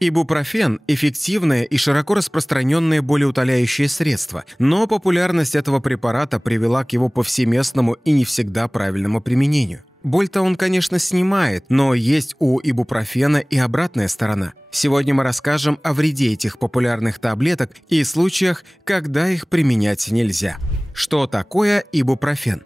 Ибупрофен – эффективное и широко распространенное болеутоляющее средство, но популярность этого препарата привела к его повсеместному и не всегда правильному применению. Боль-то он, конечно, снимает, но есть у ибупрофена и обратная сторона. Сегодня мы расскажем о вреде этих популярных таблеток и случаях, когда их применять нельзя. Что такое ибупрофен?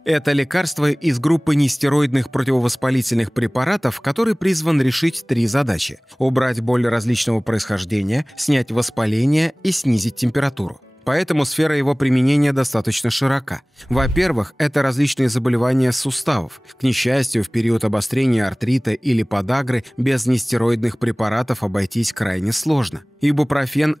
Это лекарство из группы нестероидных противовоспалительных препаратов, который призван решить три задачи – убрать боль различного происхождения, снять воспаление и снизить температуру поэтому сфера его применения достаточно широка. Во-первых, это различные заболевания суставов. К несчастью, в период обострения артрита или подагры без нестероидных препаратов обойтись крайне сложно. Ибупрофен –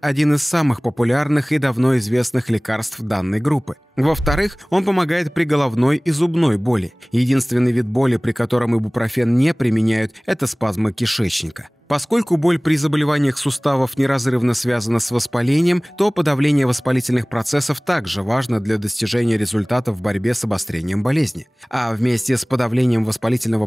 один из самых популярных и давно известных лекарств данной группы. Во-вторых, он помогает при головной и зубной боли. Единственный вид боли, при котором ибупрофен не применяют – это спазмы кишечника. Поскольку боль при заболеваниях суставов неразрывно связана с воспалением, то подавление воспалительных процессов также важно для достижения результатов в борьбе с обострением болезни. А вместе с подавлением воспалительного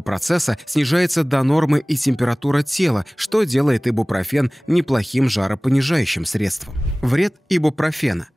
процесса снижается до нормы и температура тела, что делает ибупрофен неплохим жаропонижающим средством. Вред ибупрофена.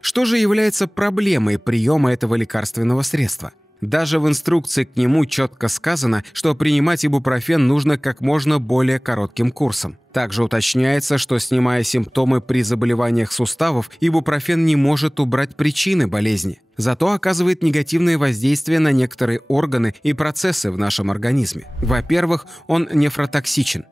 Что же является проблемой приема этого лекарственного средства? Даже в инструкции к нему четко сказано, что принимать ибупрофен нужно как можно более коротким курсом. Также уточняется, что снимая симптомы при заболеваниях суставов, ибупрофен не может убрать причины болезни. Зато оказывает негативное воздействие на некоторые органы и процессы в нашем организме. Во-первых, он нефротоксичен.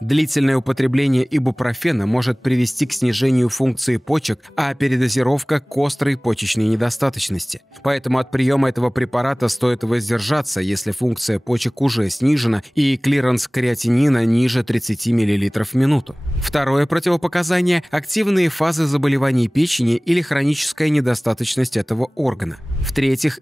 Длительное употребление ибупрофена может привести к снижению функции почек, а передозировка к острой почечной недостаточности. Поэтому от приема этого препарата стоит воздержаться, если функция почек уже снижена и клиренс креатинина ниже 30 мл в минуту минуту. Второе противопоказание – активные фазы заболеваний печени или хроническая недостаточность этого органа. В-третьих,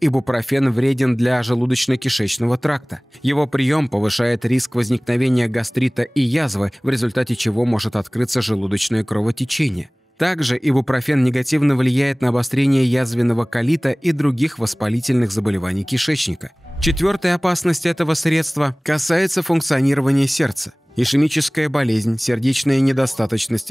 ибупрофен вреден для желудочно-кишечного тракта. Его прием повышает риск возникновения гастрита и язвы, в результате чего может открыться желудочное кровотечение. Также ибупрофен негативно влияет на обострение язвенного колита и других воспалительных заболеваний кишечника. Четвертая опасность этого средства касается функционирования сердца. Ишемическая болезнь, сердечная недостаточность,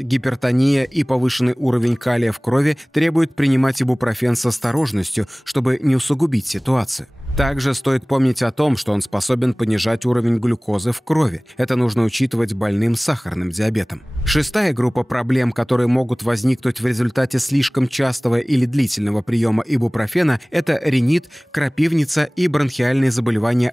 гипертония и повышенный уровень калия в крови требуют принимать ибупрофен с осторожностью, чтобы не усугубить ситуацию. Также стоит помнить о том, что он способен понижать уровень глюкозы в крови. Это нужно учитывать больным сахарным диабетом. Шестая группа проблем, которые могут возникнуть в результате слишком частого или длительного приема ибупрофена, это ринит, крапивница и бронхиальные заболевания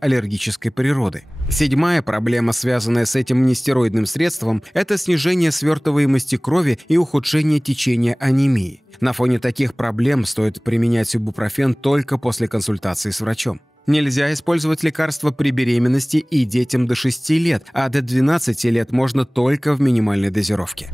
аллергической природы. Седьмая проблема, связанная с этим нестероидным средством, это снижение свертываемости крови и ухудшение течения анемии. На фоне таких проблем стоит применять ибупрофен только после консультации с врачом. Нельзя использовать лекарства при беременности и детям до 6 лет, а до 12 лет можно только в минимальной дозировке.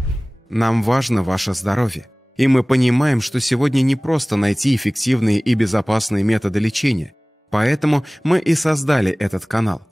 Нам важно ваше здоровье. И мы понимаем, что сегодня не просто найти эффективные и безопасные методы лечения. Поэтому мы и создали этот канал.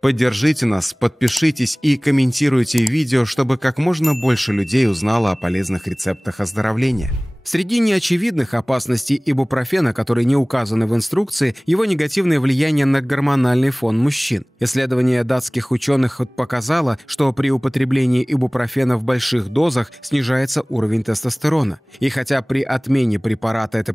Поддержите нас, подпишитесь и комментируйте видео, чтобы как можно больше людей узнало о полезных рецептах оздоровления. Среди неочевидных опасностей ибупрофена, которые не указаны в инструкции, его негативное влияние на гормональный фон мужчин. Исследование датских ученых показало, что при употреблении ибупрофена в больших дозах снижается уровень тестостерона. И хотя при отмене препарата эта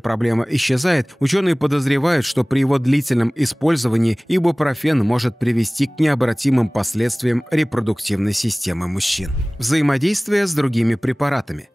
проблема исчезает, ученые подозревают, что при его длительном использовании ибупрофен может привести к необратимым последствиям репродуктивной системы мужчин. Взаимодействие с другими препаратами.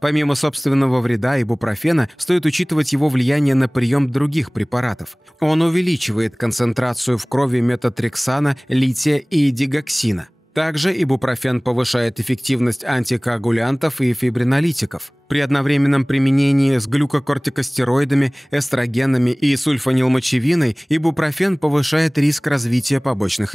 Помимо собственного вреда ибупрофена, стоит учитывать его влияние на прием других препаратов. Он увеличивает концентрацию в крови метатрексана, лития и дигоксина. Также ибупрофен повышает эффективность антикоагулянтов и фибринолитиков. При одновременном применении с глюкокортикостероидами, эстрогенами и сульфанилмочевиной ибупрофен повышает риск развития побочных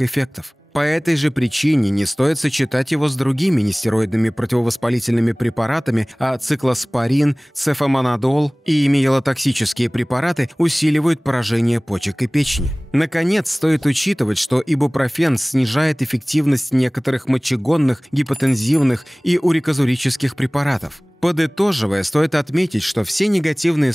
эффектов. По этой же причине не стоит сочетать его с другими нестероидными противовоспалительными препаратами, а циклоспорин, цефамонадол и миелотоксические препараты усиливают поражение почек и печени. Наконец, стоит учитывать, что ибупрофен снижает эффективность некоторых мочегонных, гипотензивных и уриказурических препаратов. Подытоживая, стоит отметить, что все негативные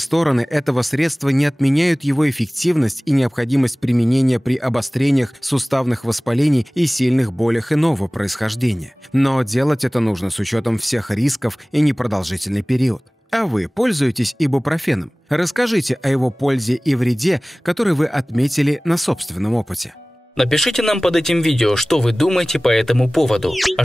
стороны этого средства не отменяют его эффективность и необходимость применения при обострениях суставных воспалений и сильных болях иного происхождения. Но делать это нужно с учетом всех рисков и непродолжительный период. А вы пользуетесь ибупрофеном? Расскажите о его пользе и вреде, который вы отметили на собственном опыте. Напишите нам под этим видео, что вы думаете по этому поводу. А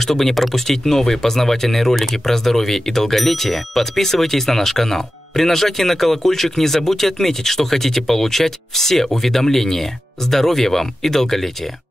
чтобы не пропустить новые познавательные ролики про здоровье и долголетие, подписывайтесь на наш канал. При нажатии на колокольчик не забудьте отметить, что хотите получать все уведомления. Здоровья вам и долголетия!